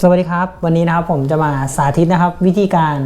สวัสดีครับ วันนี้นะครับผมจะมาสาธิตนะครับ วิธีการ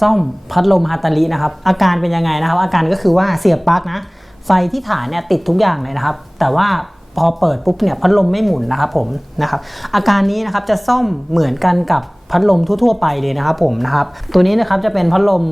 ซ่อมพัดลมฮาตาลินะครับ อาการเป็นยังไงนะครับ อาการก็คือว่าเสียบปลั๊กนะ ไฟที่ฐานเนี่ยติดทุกอย่างเลยนะครับ แต่ว่าพอเปิดปุ๊บเนี่ยพัดลมไม่หมุนนะครับผมนะครับ อาการนี้นะครับจะซ่อมเหมือนกันกับพัดลมทั่ว ๆ ไปเลยนะครับผมนะครับ ตัวนี้นะครับจะเป็นพัดลม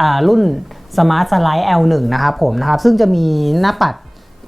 อ่ารุ่น Smart Slide L1 นะครับผมนะครับ ซึ่งจะมีหน้าปัด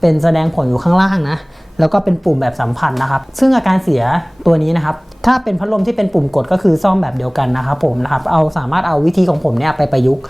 เป็นแสดงผลอยู่ข้างล่างนะ แล้วก็เป็นปุ่มแบบสัมผัสนะครับ ซึ่งอาการเสียตัวนี้นะครับถ้าเป็นพัดลมที่เป็นปุ่มกดก็คือซ่อมแบบเดียวกันนะครับผมนะครับเอาสามารถเอาวิธีของผมเนี่ยไปประยุกต์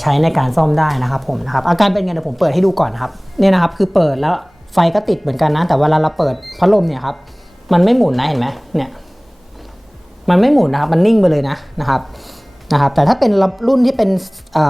ใช้ในการซ่อมได้นะครับผมนะครับอาการเป็นไงเดี๋ยวผมเปิดให้ดูก่อนนะครับเนี่ยนะครับคือเปิดแล้วไฟก็ติดเหมือนกันนะ แต่เวลาเราเปิดพัดลมเนี่ยครับมันไม่หมุนนะเห็นไหมเนี่ยมันไม่หมุนนะครับมันนิ่งไปเลยนะนะครับนะครับแต่ถ้าเป็นรุ่นที่เป็น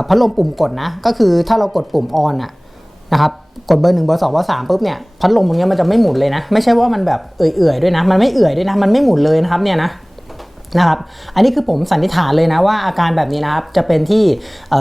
พัดลมปุ่มกดนะ ก็คือถ้าเรากดปุ่มออนอะนะครับ กดเบอร์หนึ่งเบอร์สองเบอร์สามปุ๊บเนี่ยพัดลมตรงเนี้ยมันจะไม่หมุนเลยนะ ไม่ใช่ว่ามันแบบเอื่อยๆด้วยนะ มันไม่เอื่อยด้วยนะ มันไม่หมุนเลยนะครับเนี่ยนะนะครับ อันนี้คือผมสันนิษฐานเลยนะว่าอาการแบบนี้นะครับ จะเป็นที่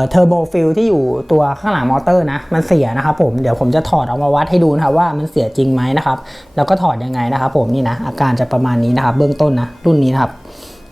เทอร์โบฟิลที่อยู่ตัวข้างหลังมอเตอร์นะ มันเสียนะครับผม เดี๋ยวผมจะถอดออกมาวัดให้ดูนะครับว่ามันเสียจริงไหมนะครับ แล้วก็ถอดยังไงนะครับผมนี่นะอาการจะประมาณนี้นะครับ เบื้องต้นนะรุ่นนี้นะครับ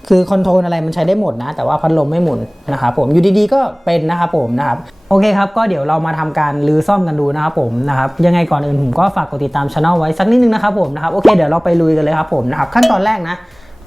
คือคอนโทรลอะไรมันใช้ได้หมดนะ แต่ว่าพัดลมไม่หมุนนะครับผมอยู่ดีๆก็เป็นนะครับผมนะครับโอเคครับ ก็เดี๋ยวเรามาทำการรื้อซ่อมกันดูนะครับผมนะครับยังไงก่อนอื่นผมก็ฝากกดติดตามช่องไว้สักนิดนึงนะครับผมนะครับโอเคเดี๋ยวเราไปลุยกันเลยครับผมนะครับขั้นตอนแรกนะ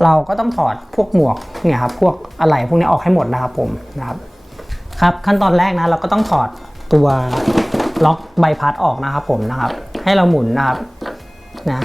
เราก็ต้องถอดพวกหมวกเนี่ยครับพวกอะไหล่พวกนี้ออกให้หมดนะครับผมนะครับครับขั้นตอนแรกนะเราก็ต้องถอดตัวล็อกใบพัดออกนะครับผมนะครับให้เราหมุนนะครับนะ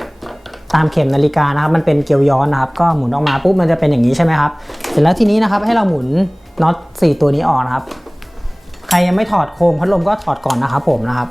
ตามเข็มนาฬิกานะครับมันเป็นเกลียวย้อนนะครับก็หมุนออกมาปุ๊บมันจะเป็นอย่างนี้ใช่ไหมครับเสร็จแล้วทีนี้นะครับให้เราหมุนน็อต4ตัวนี้ออกนะครับ ใครยังไม่ถอดโคมพัดลมก็ถอดก่อนนะครับ ผมนะครับ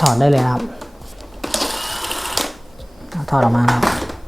ถอดได้เลยนะครับ ถอดออกมาครับ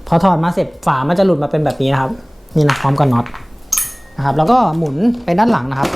พอถอดมาเสร็จฝามันจะหลุดมาเป็นแบบนี้นะครับ นี่นะพร้อมกับน็อตนะครับ แล้วก็หมุนไปด้านหลังนะครับ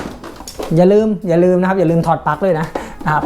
อย่าลืมอย่าลืมนะครับ อย่าลืมถอดปลั๊กเลยนะนะครับ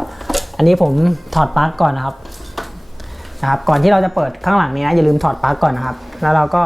อันนี้ผมถอดปลั๊กก่อนนะครับ นะครับก่อนที่เราจะเปิดข้างหลังนี้นะอย่าลืมถอดปลั๊กก่อนนะครับ แล้วเราก็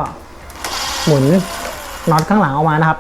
หมุนน็อตข้างหลังออกมานะครับ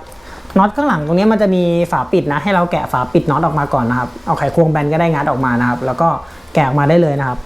น็อตข้างหลังตรงนี้มันจะมีฝาปิดนะ ให้เราแกะฝาปิดน็อตออกมาก่อนนะครับเอาไขควงแบนก็ได้งัดออกมานะครับ แล้วก็แกะออกมาได้เลยนะครับ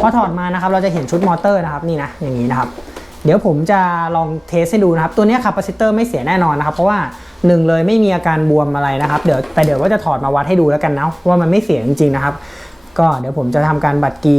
พอถอดมานะครับ เราจะเห็นชุดมอเตอร์นะครับนี่นะอย่างนี้นะครับ เดี๋ยวผมจะลองเทสให้ดูนะครับ ตัวนี้คาปาซิเตอร์ไม่เสียแน่นอนนะครับ เพราะว่าหนึ่งเลยไม่มีอาการบวมอะไรนะครับเดี๋ยวแต่เดี๋ยวว่าจะถอดมาวัดให้ดูแล้วกันนะว่ามันไม่เสียจริงๆนะครับ ก็เดี๋ยวผมจะทำการบัดกี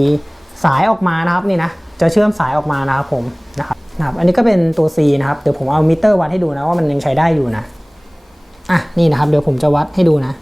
สายออกมานะครับนี่นะจะเชื่อมสายออกมานะครับผมนะครับนะครับอันนี้ก็เป็นตัว C นะครับเดี๋ยวผมเอามิเตอร์วัดให้ดูนะว่ามันยังใช้ได้อยู่นะอะนี่นะครับเดี๋ยวผมจะวัดให้ดูนะ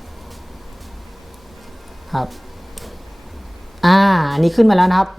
ครับอ่าอันนี้ขึ้นมาแล้วนะครับ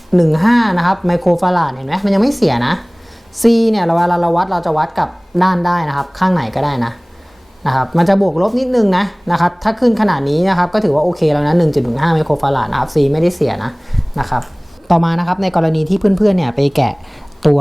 1.15 นะครับไมโครฟาราดเห็นไหมมันยังไม่เสียนะ C เนี่ยเราเวลาเราวัดเราจะวัดกับด้านได้นะครับ ข้างไหนก็ได้นะ นะครับมันจะบวกลบนิดนึงนะนะครับถ้าขึ้นขนาดนี้นะครับก็ถือว่าโอเคแล้วนะ 1.15 ไมโครฟาราดนะครับ C ไม่ได้เสียนะนะครับต่อมานะครับในกรณีที่เพื่อนๆเนี่ยไปแกะตัว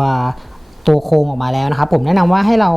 ตัวโครงออกมาแล้วนะครับ ผมแนะนำว่าให้เรา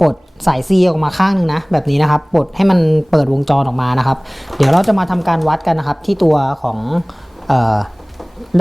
ปลดสาย C ออกมาข้างหนึงนะแบบนี้นะครับปลดให้มันเปิดวงจรออกมานะครับ เดี๋ยวเราจะมาทำการวัดกันนะครับที่ตัวของออ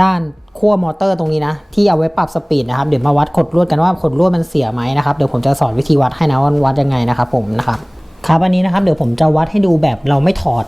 ด้าน ขั้วมอเตอร์ตรงนี้นะ ที่เอาไว้ปรับสปีดนะครับเดี๋ยวมาวัดขดลวดกันว่าขดลวดมันเสียไหมนะครับเดี๋ยวผมจะสอนวิธีวัดให้นะว่าวัดยังไงนะครับผมนะครับครับอันนี้นะครับเดี๋ยวผมจะวัดให้ดูแบบเราไม่ถอด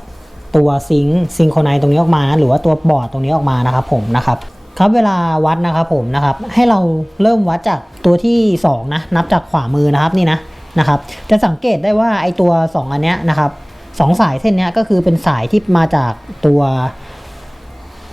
ตัวซิงค์ซิงโครไนตรงนี้ออกมานะหรือว่าตัวบอร์ดตรงนี้ออกมานะครับผมนะครับครับเวลาวัดนะครับผมนะครับให้เราเริ่มวัดจากตัวที่2นะนับจากขวามือนะครับนี่นะนะครับจะสังเกตได้ว่าไอตัว 2 อันเนี้ยนะครับสองสายเส้นเนี้ยก็คือเป็นสายที่มาจากตัว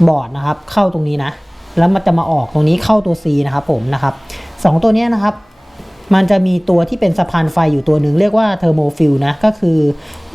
บอร์ดนะครับเข้าตรงนี้นะ แล้วมันจะมาออกตรงนี้เข้าตัว C นะครับผมนะครับสองตัวนี้นะครับ มันจะมีตัวที่เป็นสะพานไฟอยู่ตัวหนึ่งเรียกว่าเทอร์โมฟิลนะก็คือ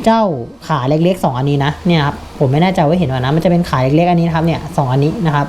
เจ้าขาเล็กๆ 2 อันนี้นะเนี่ยครับผมไม่แน่ใจว่าเห็นว่านะมันจะเป็นขาเล็กๆอันนี้นะครับเนี่ยสองอันนี้นะครับ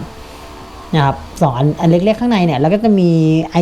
นะครับสองอันอันเล็กๆข้างในเนี่ยแล้วก็จะมี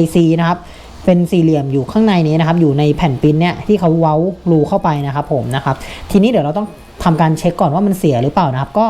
IC นะครับเป็นสี่เหลี่ยมอยู่ข้างในนี้นะครับ อยู่ในแผ่นปิ้นเนี่ยที่เขาเว้ารูเข้าไปนะครับผมนะครับ ทีนี้เดี๋ยวเราต้องทำการเช็คก่อนว่ามันเสียหรือเปล่านะครับ ก็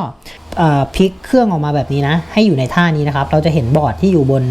พลิกเครื่องออกมาแบบนี้นะ ให้อยู่ในท่านี้นะครับ เราจะเห็นบอร์ดที่อยู่บน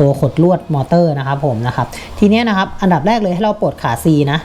ตัวขดลวดมอเตอร์นะครับผมนะครับ ทีนี้นะครับ อันดับแรกเลยให้เราปลดขา C นะ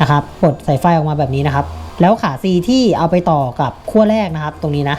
นะครับปลดสายไฟออกมาแบบนี้นะครับ แล้วขา C ที่เอาไปต่อกับขั้วแรกนะครับ ตรงนี้นะ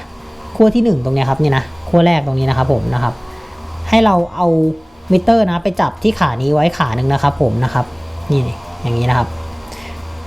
ขั้วที่ 1 ตรงนี้ครับนี่นะขั้วแรกตรงนี้นะครับผมนะครับ ให้เราเอามิเตอร์นะไปจับที่ขานี้ไว้ขาหนึ่งนะครับ ผมนะครับนี่อย่างนี้นะครับ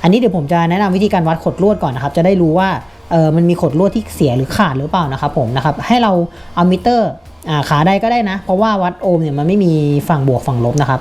อันนี้เดี๋ยวผมจะแนะนำวิธีการวัดขดลวดก่อนนะครับ จะได้รู้ว่า เออมันมีขดลวดที่เสียหรือขาดหรือเปล่านะครับผมนะครับให้เราเอามิเตอร์อ่าขาใดก็ได้นะ เพราะว่าวัดโอห์มเนี่ยมันไม่มีฝั่งบวกฝั่งลบนะครับ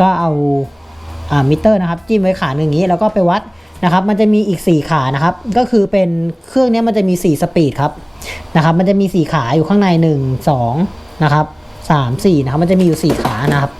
ก็เอาอ่ามิเตอร์นะครับจิ้มไว้ขาหนึ่งอย่างนี้แล้วก็ไปวัดนะครับ มันจะมีอีก 4 ขานะครับ ก็คือเป็นเครื่องนี้มันจะมี 4 สปีดครับนะครับ มันจะมี 4 ขาอยู่ข้างใน 1 2นะครับ3 4นะครับ มันจะมีอยู่ 4 ขานะครับ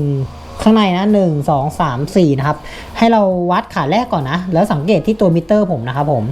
1 ข้างในนะ1 2 3 4นะครับ ให้เราวัดขาแรกก่อนนะ แล้วสังเกตที่ตัวมิเตอร์ผมนะครับผม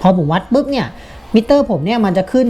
พอผมวัดปุ๊บเนี่ยมิเตอร์ผมเนี่ยมันจะขึ้น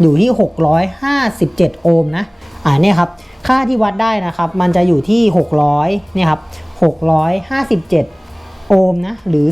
อยู่ที่ 657 โอห์มนะอ่าเนี่ยครับค่าที่วัดได้นะครับ มันจะอยู่ที่ 600เนี่ยครับ657 โอห์มนะหรือ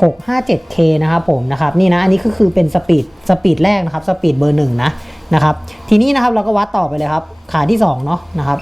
0.657K นะครับผมนะครับนี่นะอันนี้ก็คือเป็นสปีดสปีดแรกนะครับสปีดเบอร์หนึ่งนะนะครับทีนี้นะครับเราก็วัดต่อไปเลยครับขาที่2เนาะนะครับ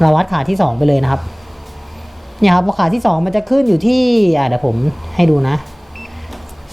เราวัดขาที่ 2 ไปเลยนะครับเนี่ยครับพอขาที่ 2 มันจะขึ้นอยู่ที่อ่าเดี๋ยวผมให้ดูนะ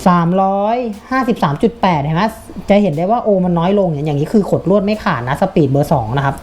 353.8 เห็นไหมจะเห็นได้ว่าโอมันน้อยลง อย่างนี้คือขดลวดไม่ขาดนะ สปีดเบอร์ 2 นะครับ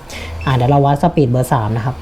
อ่าเดี๋ยวเราวัดสปีดเบอร์ 3 นะครับ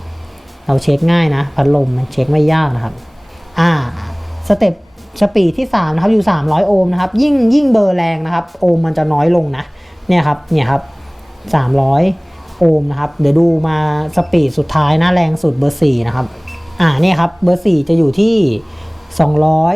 เราเช็คง่ายนะ พัดลมเช็คไม่ยากนะครับ อ่า สเต็ปสปีดที่ 3 นะครับ อยู่ 300 โอห์มนะครับ ยิ่งยิ่งเบอร์แรงนะครับ โอห์มมันจะน้อยลงนะ เนี่ยครับ เนี่ยครับ 300 โอห์มนะครับ เดี๋ยวดูมาสปีดสุดท้ายนะแรงสุดเบอร์ 4 นะครับ อ่า เนี่ยครับ เบอร์ 4 จะอยู่ที่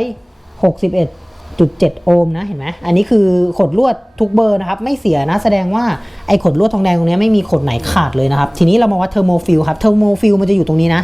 261 0.7 โอห์มนะเห็นไหมอันนี้คือขดลวดทุกเบอร์นะครับ ไม่เสียนะแสดงว่าไอ้ขดลวดทองแดงตรงนี้ไม่มีขดไหนขาดเลยนะครับ ทีนี้เรามาวัดเทอร์โมฟิลครับเทอร์โมฟิลมันจะอยู่ตรงนี้นะ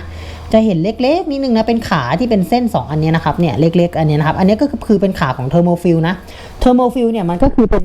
จะเห็นเล็กๆนิดนึงนะเป็นขาที่เป็นเส้น 2 อันเนี้ยนะครับเนี่ยเล็กๆอันเนี้ยนะครับอันนี้ก็คือเป็นขาของเทอร์โมฟิลนะเทอร์โมฟิลเนี่ยมันก็คือเป็น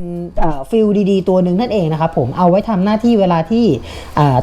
ฟิลดีๆ ตัวหนึ่งนั่นเองนะครับผมเอาไว้ทำหน้าที่เวลาที่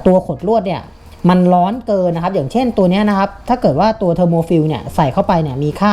ตัวขดลวดเนี่ย มันร้อนเกินนะครับ อย่างเช่นตัวนี้นะครับ ถ้าเกิดว่าตัวเทอร์โมฟิลเนี่ยใส่เข้าไปเนี่ยมีค่า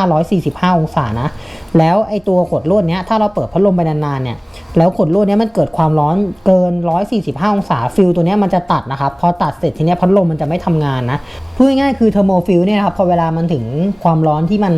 145 องศานะ แล้วไอตัวขดลวดเนี้ยถ้าเราเปิดพัดลมไปนานๆเนี่ยแล้วขดลวดเนี้ยมันเกิดความร้อนเกิน 145 องศาฟิลตัวเนี้ยมันจะตัดนะครับ พอตัดเสร็จทีเนี้ยพัดลมมันจะไม่ทำงานนะพูดง่ายๆคือเทอร์โมฟิลเนี่ยครับพอเวลามันถึงความร้อนที่มัน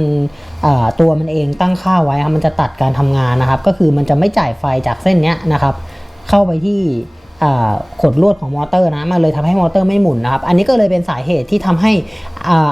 ตัวมันเองตั้งค่าไว้ครับมันจะตัดการทำงานนะครับ ก็คือมันจะไม่จ่ายไฟจากเส้นเนี้ยนะครับ เข้าไปที่ ขดลวดของมอเตอร์นะมันเลยทำให้มอเตอร์ไม่หมุนนะครับ อันนี้ก็เลยเป็นสาเหตุที่ทำให้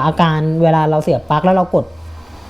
อาการเวลาเราเสียบปลั๊กแล้วเรากด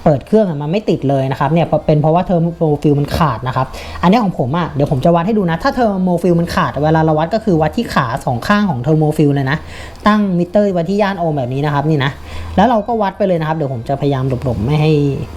เปิดเครื่องมันไม่ติดเลยนะครับเนี่ยเป็นเพราะว่าเทอร์โมฟิลมันขาดนะครับ อันนี้ของผมอะเดี๋ยวผมจะวัดให้ดูนะ ถ้าเทอร์โมฟิลมันขาดเวลาเราวัดก็คือวัดที่ขาสองข้างของเทอร์โมฟิลเลยนะ ตั้งมิเตอร์ไว้ที่ย่านโอห์มแบบนี้นะครับนี่นะแล้วเราก็วัดไปเลยนะครับเดี๋ยวผมจะพยายามหลบๆไม่ให้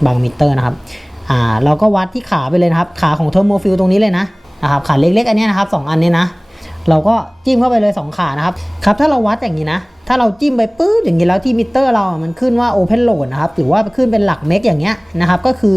บังมิเตอร์นะครับอ่าเราก็วัดที่ขาไปเลยนะครับ ขาของเทอร์โมฟิลตรงนี้เลยนะนะครับขาเล็กๆอันนี้นะครับสองอันนี้นะ เราก็จิ้มเข้าไปเลย 2 ขานะครับครับ ถ้าเราวัดอย่างนี้นะ ถ้าเราจิ้มไปปื๊ดอย่างนี้แล้วที่มิเตอร์เรา มันขึ้นว่า Open Load นะครับหรือว่าขึ้นเป็นหลักเมกอย่างเงี้ยนะครับก็คือ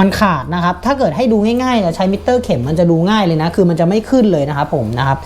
มันขาดนะครับถ้าเกิดให้ดูง่ายๆเราใช้มิเตอร์เข็มมันจะดูง่ายเลยนะคือมันจะไม่ขึ้นเลยนะครับผมนะครับ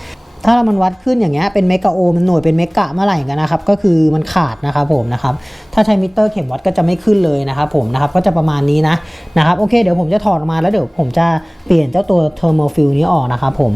ถ้าเรามันวัดขึ้นอย่างเงี้ยเป็นเมกะโอห์มมันหน่วยเป็นเมกะเมื่อไหร่กันนะครับก็คือมันขาดนะครับผมนะครับถ้าใช้มิเตอร์เข็มวัดก็จะไม่ขึ้นเลยนะครับผมนะครับก็จะประมาณนี้นะนะครับโอเคเดี๋ยวผมจะถอดออกมาแล้วเดี๋ยวผมจะเปลี่ยนเจ้าตัวเทอร์โมฟิลนี้ออกนะครับผม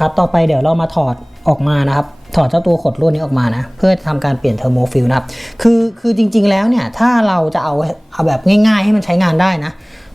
ครับ ต่อไปเดี๋ยวเรามาถอดออกมานะครับ ถอดเจ้าตัวขดลวดนี้ออกมานะ เพื่อทำการเปลี่ยนเทอร์โมฟิลนะครับ คือ คือจริง ๆ แล้วเนี่ย ถ้าเราจะเอา เอาแบบง่ายๆ ให้มันใช้งานได้นะ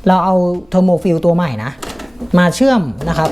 เราเอาเทอร์โมฟิลตัวใหม่นะ มาเชื่อมนะครับ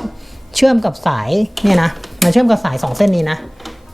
เชื่อมกับสายเนี่ยนะ มาเชื่อมกับสาย 2 เส้นนี้นะ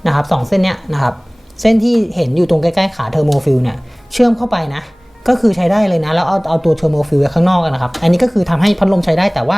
นะครับสองเส้นเนี้ยนะครับ เส้นที่เห็นอยู่ตรงใกล้ๆขาเทอร์โมฟิลเนี่ย เชื่อมเข้าไปนะ ก็คือใช้ได้เลยนะ แล้วเอาเอาตัวเทอร์โมฟิลไว้ข้างนอกกันนะครับ อันนี้ก็คือทำให้พัดลมใช้ได้แต่ว่า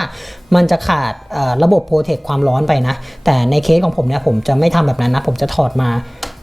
มันจะขาดระบบโปรเทคความร้อนไปนะ แต่ในเคสของผมเนี่ยผมจะไม่ทำแบบนั้นนะ ผมจะถอดมา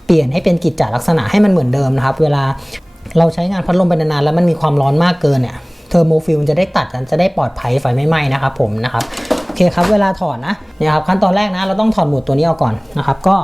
เปลี่ยนให้เป็นกิจจลักษณะให้มันเหมือนเดิมนะครับ เวลาเราใช้งานพัดลมไปนานๆแล้วมันมีความร้อนมากเกินเนี่ยเทอร์โมฟิลมันจะได้ตัดกันจะได้ปลอดภัยไฟไม่ไหม้นะครับผมนะครับโอเคครับเวลาถอดนะเนี่ยครับขั้นตอนแรกนะ เราต้องถอดหมุดตัวนี้ออกก่อนนะครับ ก็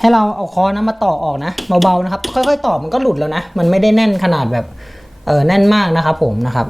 ให้เราเอาคอนะมาต่อออกนะเบาๆนะครับ ค่อยๆต่อมันก็หลุดแล้วนะ มันไม่ได้แน่นขนาดแบบ เออแน่นมากนะครับผมนะครับ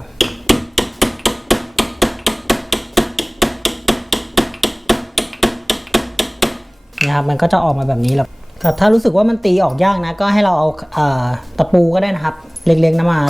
นะครับมันก็จะออกมาแบบนี้แหละครับถ้ารู้สึกว่ามันตีออกยากนะ ก็ให้เราเอาเออตะปูก็ได้นะครับ เล็กๆนะมา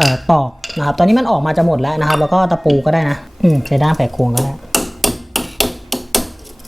ออตอกนะครับ ตอนนี้มันออกมาจะหมดแล้วนะครับ แล้วก็ตะปูก็ได้นะอืมใช้ด้ามไขควงก็ได้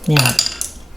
เนี่ยครับ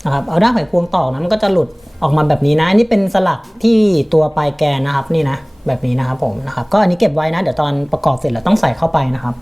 นะครับ เอาด้ามไขควงตอกนะมันก็จะหลุด ออกมาแบบนี้นะ อันนี้เป็นสลักที่ตัวปลายแกนนะครับนี่นะ แบบนี้นะครับผมนะครับ ก็อันนี้เก็บไว้นะ เดี๋ยวตอนประกอบเสร็จแล้วต้องใส่เข้าไปนะครับ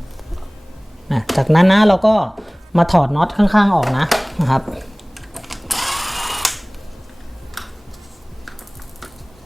นะจากนั้นนะเราก็มาถอดน็อตข้างๆออกนะนะครับ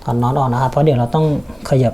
ถอดน็อตออกนะครับ เพราะเดี๋ยวเราต้องขยับ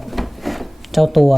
เจ้าตัว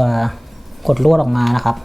กดลวดออกมานะครับ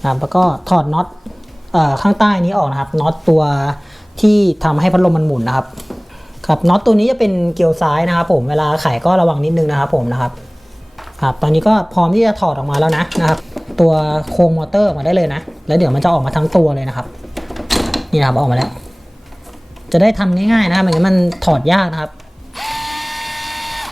นะครับแล้วก็ถอดน็อตเอ่อข้างใต้นี้ออกนะครับน็อตตัว ที่ทำให้พัดลมมันหมุนนะครับครับน็อตตัวนี้จะเป็นเกลียวซ้ายนะครับ ผมเวลาไขก็ระวังนิดนึงนะครับ ผมนะครับครับตอนนี้ก็พร้อมที่จะถอดออกมาแล้วนะนะครับ ตัวโครงมอเตอร์ออกมาได้เลยนะ แล้วเดี๋ยวมันจะออกมาทั้งตัวเลยนะครับ นี่นะครับออกมาแล้ว จะได้ทำง่ายๆนะครับไม่งั้นมันถอดยากนะครับ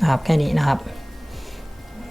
นะครับแค่นี้นะครับ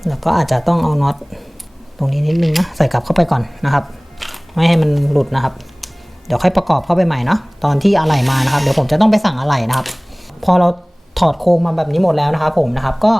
แล้วก็อาจจะต้องเอาน็อตตรงนี้นิดนึงนะใส่กลับเข้าไปก่อนนะครับ ไม่ให้มันหลุดนะครับ เดี๋ยวค่อยประกอบเข้าไปใหม่เนาะตอนที่อะไหล่มานะครับ เดี๋ยวผมจะต้องไปสั่งอะไหล่นะครับ พอเราถอดโครงมาแบบนี้หมดแล้วนะครับ ผมนะครับก็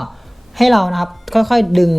ให้เรานะครับค่อยๆดึง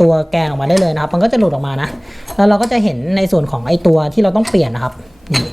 ตัวแกนออกมาได้เลยนะครับ มันก็จะหลุดออกมานะ แล้วเราก็จะเห็นในส่วนของไอตัวที่เราต้องเปลี่ยนนะครับนี่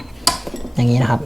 อย่างนี้นะครับ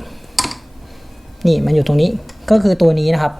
นี่มันอยู่ตรงนี้ก็คือตัวนี้นะครับ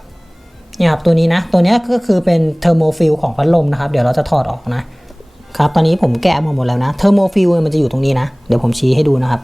นี่ครับตัวนี้นะ ตัวนี้ก็คือเป็นเทอร์โมฟิลของพัดลมนะครับ เดี๋ยวเราจะถอดออกนะครับ ตอนนี้ผมแกะมาหมดแล้วนะเทอร์โมฟิลมันจะอยู่ตรงนี้นะ เดี๋ยวผมชี้ให้ดูนะครับ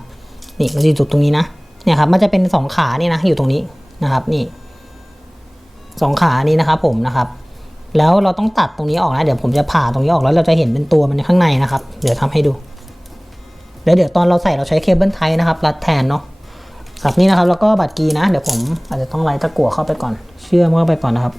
นี่มันจะอยู่ตรงนี้นะเนี่ยครับมันจะเป็นสองขานี่นะอยู่ตรงนี้นะครับนี่สองขานี้นะครับผมนะครับ แล้วเราต้องตัดตรงนี้ออกนะเดี๋ยวผมจะผ่าตรงนี้ออกแล้วเราจะเห็นเป็นตัวมันในข้างในนะครับ เดี๋ยวทำให้ดูแล้วเดี๋ยวตอนเราใส่เราใช้เคเบิลไทนะครับ รัดแทนเนาะครับนี่นะครับแล้วก็บัตรกีนะ เดี๋ยวผมอาจจะต้องไล่ตะกั่วเข้าไปก่อน เชื่อมเข้าไปก่อนนะครับ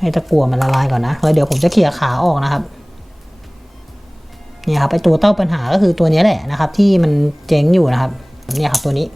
ให้ตะกั่วมันละลายก่อนนะแล้วเดี๋ยวผมจะเขี่ยขาออกนะครับ เนี่ยครับไอตัวเต้าปัญหาก็คือตัวนี้แหละนะครับ ที่มันเจ๊งอยู่นะครับเนี่ยครับตัวนี้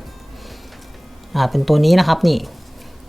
อ่าเป็นตัวนี้นะครับนี่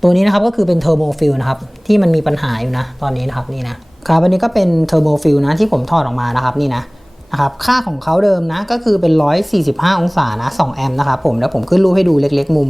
ตัวนี้นะครับก็คือเป็นเทอร์โมฟิลนะครับที่มันมีปัญหาอยู่นะตอนนี้นะครับนี่นะครับอันนี้ก็เป็นเทอร์โมฟิลนะที่ผมถอดออกมานะครับนี่นะนะครับค่าของเขาเดิมนะก็คือเป็น 145 องศานะ2แอมป์นะครับผมแล้วผมขึ้นรูปให้ดูเล็ก ๆ มุม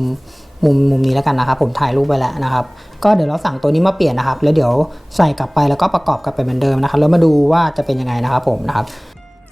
มุมมุมนี้แล้วกันนะครับผมถ่ายรูปไปแล้วนะครับก็เดี๋ยวเราสั่งตัวนี้มาเปลี่ยนนะครับ แล้วเดี๋ยวใส่กลับไปแล้วก็ประกอบกลับไปเหมือนเดิมนะครับแล้วมาดูว่าจะเป็นยังไงนะครับผมนะครับ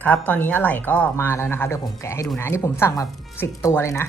ครับ ตอนนี้อะไหล่ก็มาแล้วนะครับ เดี๋ยวผมแกะให้ดูนะ อันนี่ผมสั่งมาสิบตัวเลยนะ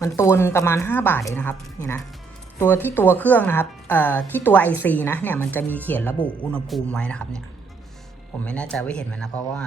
มันตัวนึงประมาณ 5 บาทเองนะครับ นี่นะ ตัวที่ตัวเครื่องนะครับ เอ่อ ที่ตัว IC นะ เนี่ย มันจะมีเขียนระบุอุณหภูมิไว้นะครับ เนี่ย ผมไม่แน่ใจว่าเห็นไหมนะ เพราะว่า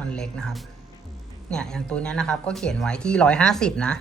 มันเล็กนะครับ เนี่ย อย่างตัวนี้นะครับ ก็เขียนไว้ที่ 150 นะ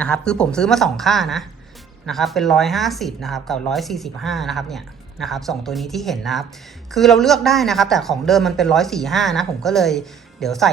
นะครับ คือผมซื้อมาสองค่านะ นะครับ เป็น 150 นะครับ กับ 145 นะครับ เนี่ยนะครับสองตัวนี้ที่เห็นนะครับ คือเราเลือกได้นะครับ แต่ของเดิมมันเป็น 145 นะ ผมก็เลย เดี๋ยวใส่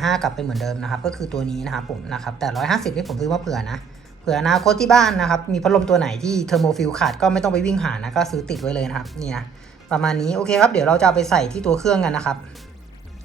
145กลับไปเหมือนเดิมนะครับ ก็คือตัวนี้นะครับผมนะครับ แต่150นี่ผมซื้อมาเผื่อนะเผื่ออนาคตที่บ้านนะครับ มีพัดลมตัวไหนที่เทอร์โมฟิลขาดก็ไม่ต้องไปวิ่งหานะก็ซื้อติดไว้เลยนะครับนี่นะประมาณนี้โอเคครับเดี๋ยวเราจะาไปใส่ที่ตัวเครื่องกันนะครับ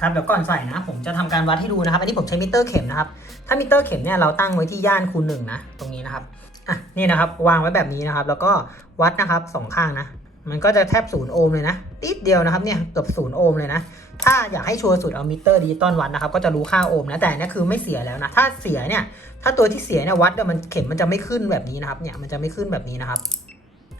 ครับเดี๋ยวก่อนใส่นะ ผมจะทำการวัดให้ดูนะครับ อันนี้ผมใช้มิเตอร์เข็มนะครับ ถ้ามิเตอร์เข็มเนี่ยเราตั้งไว้ที่ย่านคูณหนึ่งนะ ตรงนี้นะครับอะนี่นะครับ วางไว้แบบนี้นะครับ แล้วก็วัดนะครับสองข้างนะ มันก็จะแทบศูนย์โอห์มเลยนะ ติดเดียวนะครับเนี่ยเกือบศูนย์โอห์มเลยนะ ถ้าอยากให้ชัวร์สุดเอามิเตอร์ดิจิตอลวัดนะครับก็จะรู้ค่าโอห์มนะแต่นี่คือไม่เสียแล้วนะ ถ้าเสียเนี่ยถ้าตัวที่เสียเนี่ยวัดเนี่ยมันเข็มมันจะไม่ขึ้นแบบนี้นะครับเนี่ยมันจะไม่ขึ้นแบบนี้นะครับ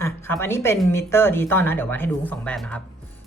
อะครับอันนี้เป็นมิเตอร์ดิจิตอลนะเดี๋ยววัดให้ดูทั้งสองแบบนะครับ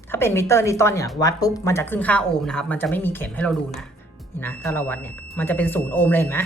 ถ้าเป็นมิเตอร์ดิจิตอลเนี่ยวัดปุ๊บมันจะขึ้นค่าโอห์มนะครับมันจะไม่มีเข็มให้เราดูนะนี่นะถ้าเราวัดเนี่ยมันจะเป็นศูนย์โอห์มเลยเห็นไหม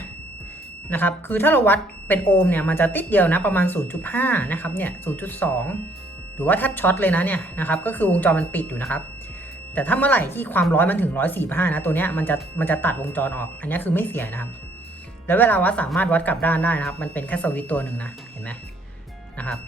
นะครับคือถ้าเราวัดเป็นโอห์มเนี่ยมันจะติดเดียวนะประมาณ 0.5 นะครับเนี่ย 0.2 รือว่าแทบช็อตเลยนะเนี่ยนะครับก็คือวงจรมันปิดอยู่นะครับ แต่ถ้าเมื่อไหร่ที่ความร้อนมันถึง 145 นะตัวเนี้ยมันจะมันจะตัดวงจรออก อันนี้คือไม่เสียนะครับ แล้วเวลาวัดสามารถวัดกลับด้านได้นะครับ มันเป็นแค่สวิตตัวหนึ่งนะเห็นไหมนะครับ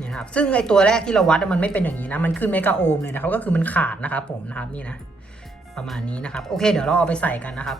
นี่ครับซึ่งไอตัวแรกที่เราวัดมันไม่เป็นอย่างนี้นะมันขึ้นเมกะโอห์มเลยนะครับก็คือมันขาดนะครับผมนะครับนี่นะประมาณนี้นะครับโอเค เดี๋ยวเราเอาไปใส่กันนะครับ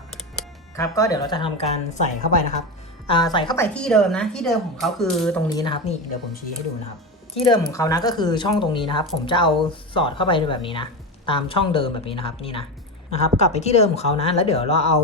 ครับก็เดี๋ยวเราจะทำการใส่เข้าไปนะครับอ่าใส่เข้าไปที่เดิมนะที่เดิมของเขาคือตรงนี้นะครับ นี่เดี๋ยวผมชี้ให้ดูนะครับ ที่เดิมของเขานะก็คือช่องตรงนี้นะครับ ผมจะเอาสอดเข้าไปแบบนี้นะ ตามช่องเดิมแบบนี้นะครับนี่นะนะครับ กลับไปที่เดิมของเขานะ แล้วเดี๋ยวเราเอา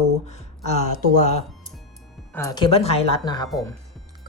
เอตัวเคเบิลไทรัดนะครับ ผม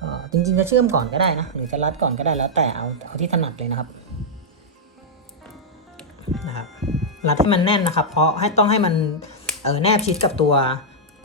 ก็จริงๆจะเชื่อมก่อนก็ได้นะ หรือจะรัดก่อนก็ได้แล้วแต่เอาเอาที่ถนัดเลยนะครับนะครับรัดให้มันแน่นนะครับ เพราะให้ต้องให้มันเออแนบชิดกับตัว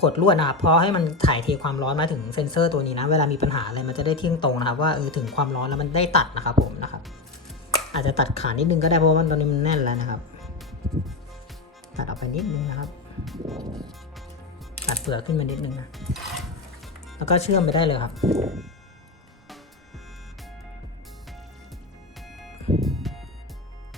ขดลวดนะครับเพราะให้มันถ่ายเทความร้อนมาถึงเซนเซอร์ตัวนี้นะเวลามีปัญหาอะไรมันจะได้เที่ยงตรงนะครับว่าเออถึงความร้อนแล้วมันได้ตัดนะครับผมนะครับ อาจจะตัดขานิดนึงก็ได้เพราะว่าตอนนี้มันแน่นแล้วนะครับ ตัดออกไปนิดนึงนะครับ ตัดเปลือกขึ้นมานิดนึงนะแล้วก็เชื่อมไปได้เลยครับ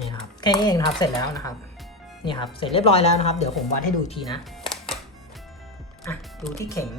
นี่ครับแค่นี้เองนะครับเสร็จแล้วนะครับ นี่ครับเสร็จเรียบร้อยแล้วนะครับ เดี๋ยวผมวัดให้ดูอีกทีนะอะดูที่เข็ม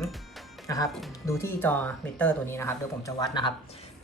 นะครับ ดูที่จอมิเตอร์ตัวนี้นะครับเดี๋ยวผมจะวัดนะครับ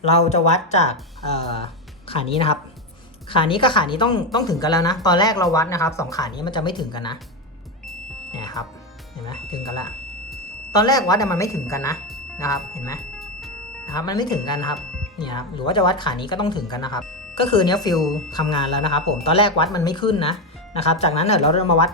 เราจะวัดจากขานี้นะครับ ขานี้กับขานี้ต้องต้องถึงกันแล้วนะ ตอนแรกเราวัดนะครับสองขานี้มันจะไม่ถึงกันนะเนี่ยครับเห็นไหมถึงกันละตอนแรกวัดเนี่มันไม่ถึงกันนะนะครับ เห็นไหมนะครับมันไม่ถึงกันนะครับเนี่ยครับหรือว่าจะวัดขานี้ก็ต้องถึงกันนะครับ ก็คือเนี้ยฟิลทำงานแล้วนะครับ ผมตอนแรกวัดมันไม่ขึ้นนะ นะครับ จากนั้นเราจะมาวัด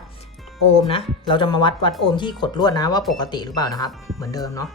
โอห์มนะ เราจะมาวัดวัดโอห์มที่ขดลวดนะว่าปกติหรือเปล่านะครับ เหมือนเดิมเนาะ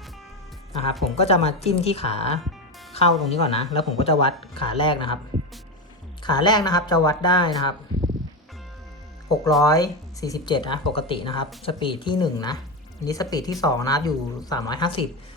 นะครับผมก็จะมาจิ้มที่ขาเข้าตรงนี้ก่อนนะ แล้วผมก็จะวัดขาแรกนะครับ ขาแรกนะครับจะวัดได้นะครับ647นะปกตินะครับ สปีดที่ 1 นะอันนี้สปีดที่ 2 นะครับอยู่ 350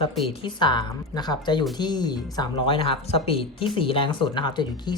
สปีดที่3นะครับจะอยู่ที่ 300 นะครับ สปีดที่ 4 แรงสุดนะครับ จะอยู่ที่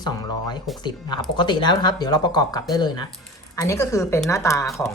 260 นะครับ ปกติแล้วนะครับ เดี๋ยวเราประกอบกลับได้เลยนะ อันนี้ก็คือเป็นหน้าตาของ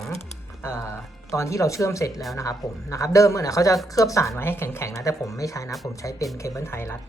ออตอนที่เราเชื่อมเสร็จแล้วนะครับผมนะครับ เดิมเนี่ยเขาจะเคลือบสารไว้ให้แข็งๆนะแต่ผมไม่ใช้นะ ผมใช้เป็นเคเบิลไทยรัด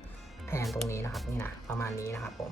แทนตรงนี้นะครับนี่นะประมาณนี้นะครับผม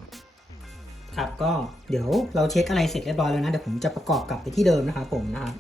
ครับก็เดี๋ยวเราเช็คอะไรเสร็จเรียบร้อยแล้วนะเดี๋ยวผมจะประกอบกลับไปที่เดิมนะครับผมนะครับ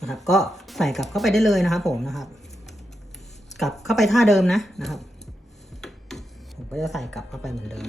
นะครับ ก็ใส่กลับเข้าไปได้เลยนะครับผมนะครับ กลับเข้าไปท่าเดิมนะนะครับ ผมก็จะใส่กลับเข้าไปเหมือนเดิม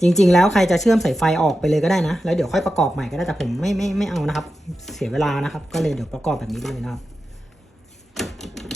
จริง ๆ แล้วใครจะเชื่อมสายไฟออกไปเลยก็ได้นะ แล้วเดี๋ยวค่อยประกอบใหม่ก็ได้แต่ผมไม่ไม่ไม่เอานะครับ เสียเวลานะครับ ก็เลยเดี๋ยวประกอบแบบนี้เลยนะครับ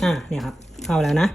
อ่าเนี่ยครับเข้าแล้วนะ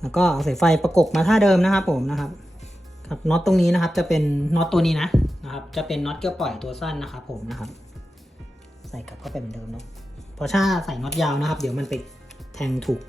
แล้วก็เอาสายไฟประกบมาท่าเดิมนะครับ ผมนะครับครับน็อตตรงนี้นะครับ จะเป็นน็อตตัวนี้นะนะครับ จะเป็นน็อตเกี่ยวปล่อยตัวสั้นนะครับ ผมนะครับ ใส่กลับเข้าไปเหมือนเดิมเนาะเพราะถ้าใส่น็อตยาวนะครับ เดี๋ยวมันไป แทงถูก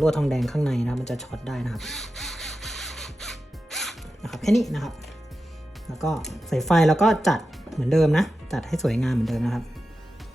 ลวดทองแดงข้างในนะครับ มันจะช็อตได้นะครับนะครับแค่นี้นะครับ แล้วก็ใส่ไฟแล้วก็จัดเหมือนเดิมนะ จัดให้สวยงามเหมือนเดิมนะครับ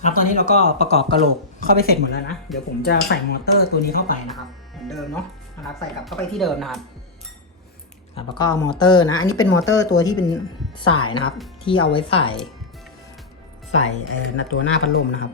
ครับตอนนี้เราก็ประกอบกระโหลกเข้าไปเสร็จหมดแล้วนะ เดี๋ยวผมจะใส่มอเตอร์ตัวนี้เข้าไปนะครับ เหมือนเดิมเนาะนะครับใส่กลับเข้าไปที่เดิมนะครับครับแล้วก็มอเตอร์นะ อันนี้เป็นมอเตอร์ตัวที่เป็นสายนะครับ ที่เอาไว้ใส่ ใส่ไอ้หน้าตัวหน้าพัดลมนะครับ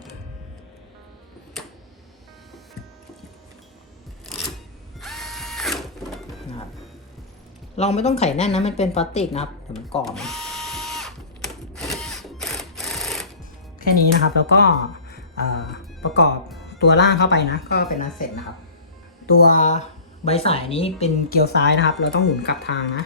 เราไม่ต้องไขแน่นนะ มันเป็นพลาสติกนะครับเดี๋ยวมันกรอบแค่นี้นะครับ แล้วก็ประกอบตัวล่างเข้าไปนะ ก็เป็นอันเสร็จนะครับ ตัวใบสายนี้เป็นเกลียวซ้ายนะครับ เราต้องหมุนกลับทางนะ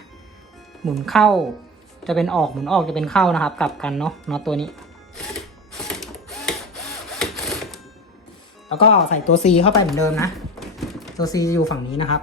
หมุนเข้าจะเป็นออกหมุนออกจะเป็นเข้านะครับ กลับกันเนาะน็อตตัวนี้ แล้วก็ใส่ตัว C เข้าไปเหมือนเดิมนะ ตัว C อยู่ฝั่งนี้นะครับ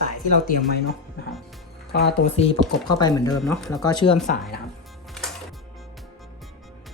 สายที่เราเตรียมไว้เนาะนะครับ ก็ตัว C ประกบเข้าไปเหมือนเดิมเนาะแล้วก็เชื่อมสายนะครับ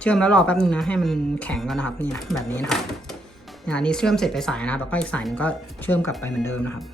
เชื่อมแล้วรอแป๊บนึงนะให้มันแข็งก่อนนะครับนี่นะแบบนี้นะครับอันนี้เชื่อมเสร็จไปสายนะครับแล้วก็อีกสายหนึงก็เชื่อมกลับไปเหมือนเดิมนะครับ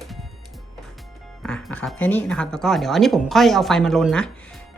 อะนะครับแค่นี้นะครับแล้วก็เดี๋ยวอันนี้ผมค่อยเอาไฟมาลนนะ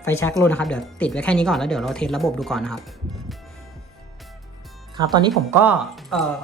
ไฟแช็กลนนะครับเดี๋ยวติดไว้แค่นี้ก่อนแล้วเดี๋ยวเราเทสระบบดูก่อนนะครับ ครับ ตอนนี้ผมก็เอ่อ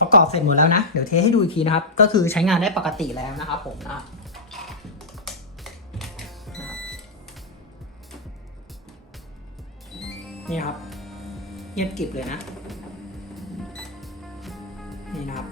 ประกอบเสร็จหมดแล้วนะ เดี๋ยวเทสให้ดูอีกทีนะครับ ก็คือใช้งานได้ปกติแล้วนะครับผมนะ นี่ครับ เงียบกริบเลยนะ นี่นะครับ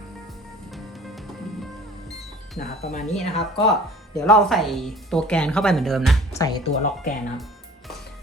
นะครับประมาณนี้นะครับ ก็เดี๋ยวเราใส่ตัวแกนเข้าไปเหมือนเดิมนะ ใส่ตัวล็อกแกนนะครับ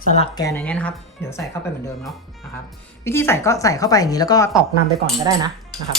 สลักแกนในนี้นะครับ เดี๋ยวใส่เข้าไปเหมือนเดิมเนาะนะครับ วิธีใส่ก็ใส่เข้าไปอย่างนี้แล้วก็ตอกนำไปก่อนก็ได้นะนะครับ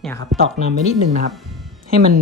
เนี่ยครับ ตอกนำไปนิดนึงนะครับ ให้มัน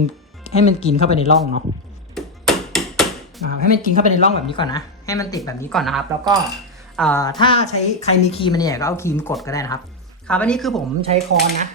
ให้มันกินเข้าไปในร่องเนาะนะครับให้มันกินเข้าไปในร่องแบบนี้ก่อนนะ ให้มันติดแบบนี้ก่อนนะครับ แล้วก็ ถ้าใช้ใครมีครีมมันเนี่ยก็เอาครีมกดก็ได้นะครับ ครับอันนี้คือผมใช้ค้อนนะ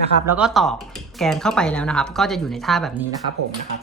นะครับ แล้วก็ตอกแกนเข้าไปแล้วนะครับ ก็จะอยู่ในท่าแบบนี้นะครับ ผมนะครับ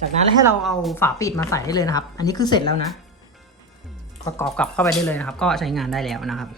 จากนั้นให้เราเอาฝาปิดมาใส่ได้เลยนะครับ อันนี้คือเสร็จแล้วนะประกอบกลับเข้าไปได้เลยนะครับ ก็ใช้งานได้แล้วนะครับ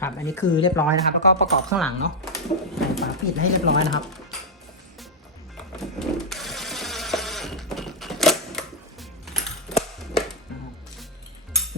ครับ อันนี้คือเรียบร้อยนะครับ แล้วก็ประกอบข้างหลังเนาะใส่ฝาปิดให้เรียบร้อยนะครับ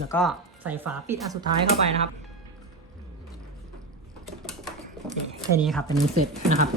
แล้วก็ใส่ฝาปิดอันสุดท้ายเข้าไปนะครับแค่นี้ครับเป็นนี้เสร็จนะครับ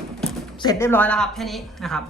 เสร็จเรียบร้อยแล้วครับแค่นี้นะครับ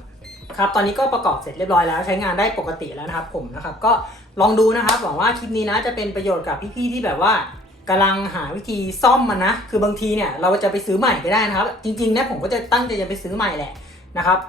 ครับตอนนี้ก็ประกอบเสร็จเรียบร้อยแล้วใช้งานได้ปกติแล้วนะครับผมนะครับก็ลองดูนะครับหวังว่าคลิปนี้นะจะเป็นประโยชน์กับพี่ๆที่แบบว่ากำลังหาวิธีซ่อมมันนะ คือบางทีเนี่ยเราจะไปซื้อใหม่ก็ได้นะครับ จริงๆเนี่ยผมก็จะตั้งใจจะไปซื้อใหม่แหละนะครับ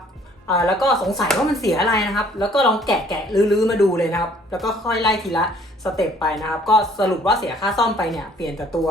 แล้วก็สงสัยว่ามันเสียอะไรนะครับ แล้วก็ลองแกะแกะลื้อๆมาดูเลยนะครับ แล้วก็ค่อยไล่ทีละ สเต็ปไปนะครับ ก็สรุปว่าเสียค่าซ่อมไปเนี่ย เปลี่ยนแต่ตัว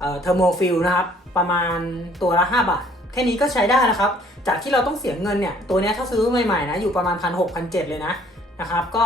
เทอร์โมฟิลนะครับ ประมาณตัวละ 5 บาท แค่นี้ก็ใช้ได้นะครับ จากที่เราต้องเสียเงินเนี่ย ตัวนี้ถ้าซื้อใหม่ๆนะ อยู่ประมาณพันหกพันเเลยนะนะครับ ก็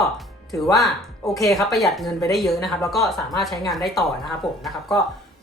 ถือว่าโอเคครับประหยัดเงินไปได้เยอะนะครับ แล้วก็สามารถใช้งานได้ต่อนะครับผมนะครับ ก็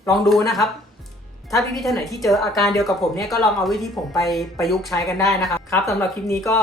ลองดูนะครับ ถ้าพี่ๆท่านไหนที่เจออาการเดียวกับผมเนี่ยก็ลองเอาวิธีผมไปประยุกต์ใช้กันได้นะครับครับสำหรับคลิปนี้ก็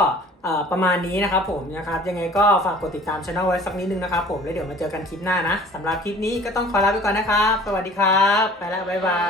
ประมาณนี้นะครับผมนะครับยังไงก็ฝากกดติดตามช่องไว้สักนิดนึงนะครับผมแล้วเดี๋ยวมาเจอกันคลิปหน้านะสำหรับคลิปนี้ก็ต้องขอลาไปก่อนนะครับ สวัสดีครับ ไปแล้วบ๊ายบา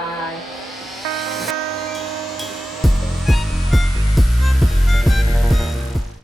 ย